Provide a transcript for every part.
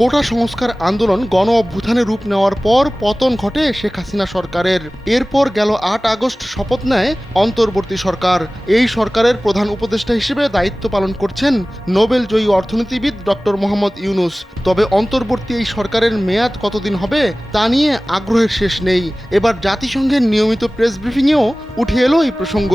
কোটা সংস্কার আন্দোলন গণ অভ্যুত্থানে রূপ নেওয়ার পর পতন ঘটে শেখ হাসিনা সরকারের। এরপর গেল আট আগস্ট শপথ নেয় অন্তর্বর্তী সরকার। এই সরকারের প্রধান উপদেষ্টা হিসেবে দায়িত্ব পালন করছেন নোবেল জয়ী অর্থনীতিবিদ ডক্টর মোহাম্মদ ইউনুস। তবে অন্তর্বর্তী এই সরকারের মেয়াদ কতদিন হবে তা নিয়ে আগ্রহের শেষ নেই। এবার জাতিসংঘের নিয়মিত প্রেস ব্রিফিংয়েও উঠে এলো এই প্রসঙ্গ।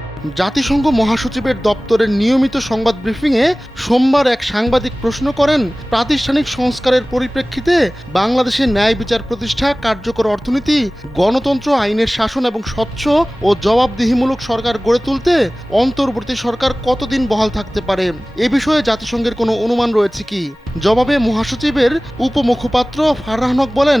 জাতিসংঘ মহাসচিবের দপ্তরের নিয়মিত সংবাদ ব্রিফিংয়ে সোমবার এক সাংবাদিক প্রশ্ন করেন, প্রাতিষ্ঠানিক সংস্কারের পরিপ্রেক্ষিতে বাংলাদেশের ন্যায় বিচার প্রতিষ্ঠা, কার্যকর অর্থনীতি, গণতন্ত্র, আইনের শাসন এবং স্বচ্ছ ও জবাবদিহিমূলক সরকার গড়ে তুলতে অন্তর্বর্তী সরকার কতদিন বহাল থাকতে পারে? এ বিষয়ে জাতিসংঘের কোনো অনুমান রয়েছে কি? জবাবে মহাসচিবের উপমুখপাত্র ফারাহনক বলেন,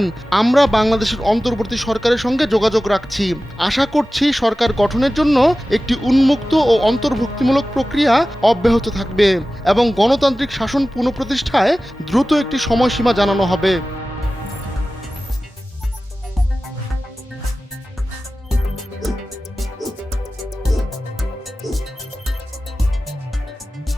আমরা বাংলাদেশের অন্তর্বর্তী সরকারের সঙ্গে যোগাযোগ রাখছি। আশা করছি সরকার গঠনের জন্য একটি উন্মুক্ত ও অন্তর্ভুক্তিমূলক প্রক্রিয়া অব্যাহত থাকবে এবং গণতান্ত্রিক শাসন পুনঃপ্রতিষ্ঠায় দ্রুত একটি সময়সীমা জানানো হবে।